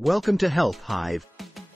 Welcome to Health Hive.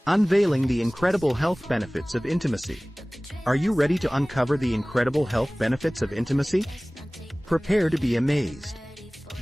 Unveiling the incredible health benefits of intimacy. Are you ready to uncover the incredible health benefits of intimacy? Prepare to be amazed.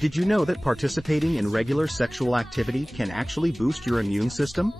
Did you know that participating in regular sexual activity can actually boost your immune system?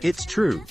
It's true.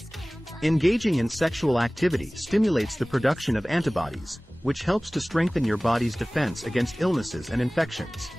Engaging in sexual activity stimulates the production of antibodies, which helps to strengthen your body's defense against illnesses and infections.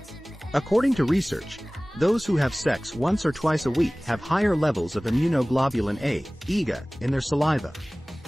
According to research, those who have sex once or twice a week have higher levels of immunoglobulin A, IgA, in their saliva.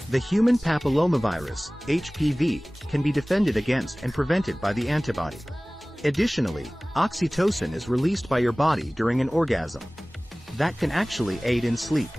The human papillomavirus, HPV, can be defended against and prevented by the antibody. Additionally, oxytocin is released by your body during an orgasm. That can actually aid in sleep.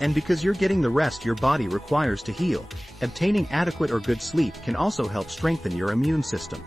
And because you're getting the rest your body requires to heal, obtaining adequate or good sleep can also help strengthen your immune system.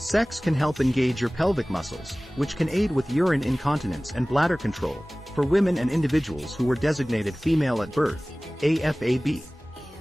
Sex can help engage your pelvic muscles, which can aid with urine incontinence and bladder control, for women and individuals who were designated female at birth, AFAB.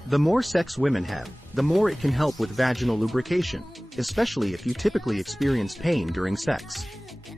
The more sex women have, the more it can help with vaginal lubrication, especially if you typically experience pain during sex.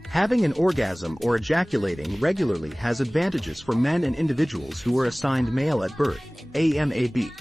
Having an orgasm or ejaculating regularly has advantages for men and individuals who were assigned male at birth, AMAB.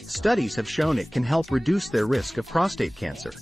Studies have shown it can help reduce their risk of prostate cancer,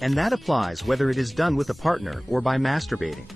and that applies whether it is done with a partner or by masturbating.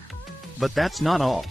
But that's not all.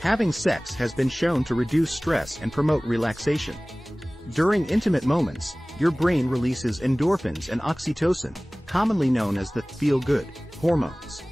Having sex has been shown to reduce stress and promote relaxation. During intimate moments, your brain releases endorphins and oxytocin, commonly known as the feel-good hormones.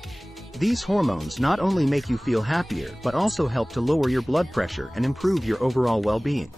These hormones not only make you feel happier but also help to lower your blood pressure and improve your overall well-being.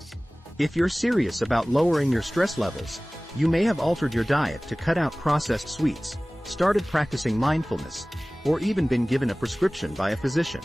If you're serious about lowering your stress levels, you may have altered your diet to cut out processed sweets, started practicing mindfulness, or even been given a prescription by a physician.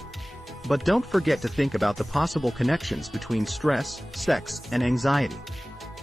But don't forget to think about the possible connections between stress, sex, and anxiety.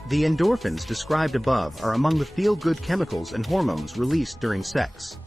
The endorphins described above are among the feel-good chemicals and hormones released during sex.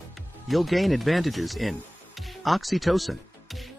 You'll gain advantages in oxytocin.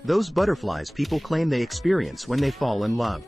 Those butterflies people claim they experience when they fall in love.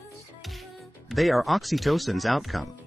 They are oxytocin's outcome.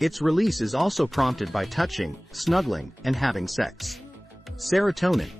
Its release is also prompted by touching, snuggling, and having sex. Serotonin,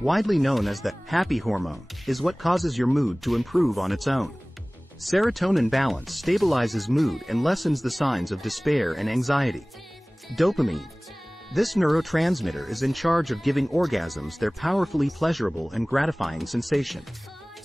widely known as the happy hormone, is what causes your mood to improve on its own. Serotonin balance stabilizes mood and lessens the signs of despair and anxiety. Dopamine. This neurotransmitter is in charge of giving orgasms their powerfully pleasurable and gratifying sensation.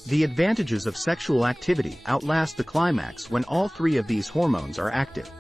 The advantages of sexual activity outlast the climax when all three of these hormones are active.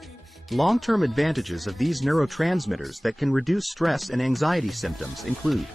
Long-term advantages of these neurotransmitters that can reduce stress and anxiety symptoms include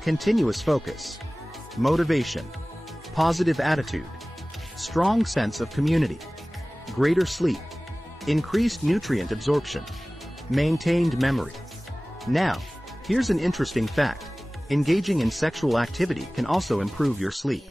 continuous focus, motivation, positive attitude, strong sense of community, greater sleep, increased nutrient absorption, maintained memory. Now, here's an interesting fact. Engaging in sexual activity can also improve your sleep.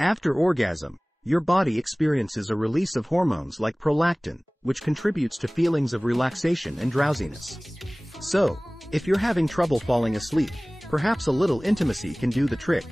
After orgasm, your body experiences a release of hormones like prolactin, which contributes to feelings of relaxation and drowsiness. So, if you're having trouble falling asleep, perhaps a little intimacy can do the trick.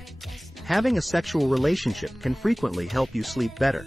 Having a sexual relationship can frequently help you sleep better.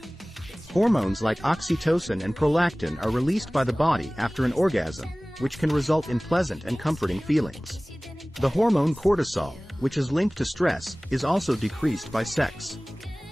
Hormones like oxytocin and prolactin are released by the body after an orgasm, which can result in pleasant and comforting feelings. The hormone cortisol, which is linked to stress, is also decreased by sex.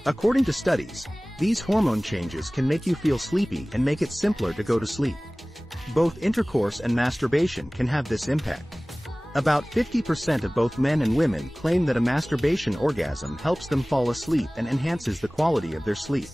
According to studies, these hormone changes can make you feel sleepy and make it simpler to go to sleep. Both intercourse and masturbation can have this impact. About 50% of both men and women claim that a masturbation orgasm helps them fall asleep and enhances the quality of their sleep.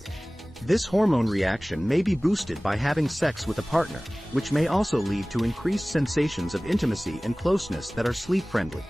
This hormone reaction may be boosted by having sex with a partner, which may also lead to increased sensations of intimacy and closeness that are sleep-friendly.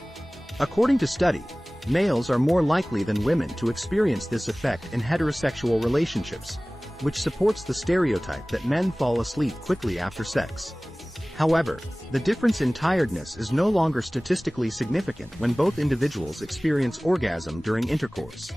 According to study, Males are more likely than women to experience this effect in heterosexual relationships, which supports the stereotype that men fall asleep quickly after sex. However, the difference in tiredness is no longer statistically significant when both individuals experience orgasm during intercourse.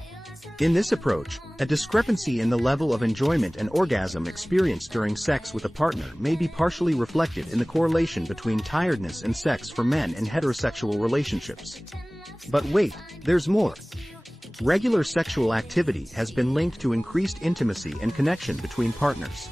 In this approach, a discrepancy in the level of enjoyment and orgasm experienced during sex with a partner may be partially reflected in the correlation between tiredness and sex for men in heterosexual relationships. But wait, there's more. Regular sexual activity has been linked to increased intimacy and connection between partners.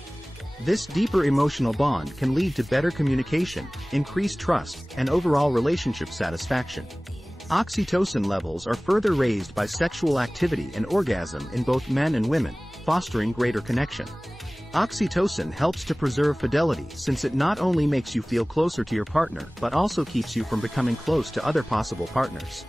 This deeper emotional bond can lead to better communication, increased trust, and overall relationship satisfaction. Oxytocin levels are further raised by sexual activity and orgasm in both men and women, fostering greater connection. Oxytocin helps to preserve fidelity since it not only makes you feel closer to your partner but also keeps you from becoming close to other possible partners.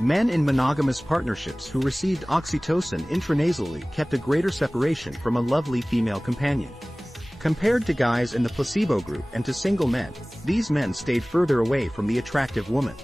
Men in monogamous partnerships who received oxytocin intranasally kept a greater separation from a lovely female companion. Compared to guys in the placebo group and to single men, these men stayed further away from the attractive woman.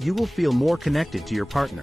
You will feel more connected to your partner.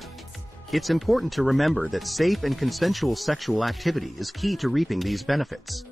It's important to remember that safe and consensual sexual activity is key to reaping these benefits.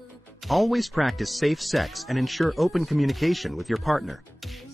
Always practice safe sex and ensure open communication with your partner.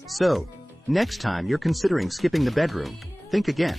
So, next time you're considering skipping the bedroom, think again.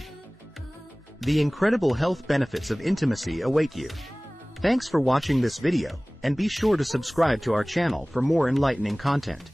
The incredible health benefits of intimacy await you. Thanks for watching this video, and be sure to subscribe to our channel for more enlightening content.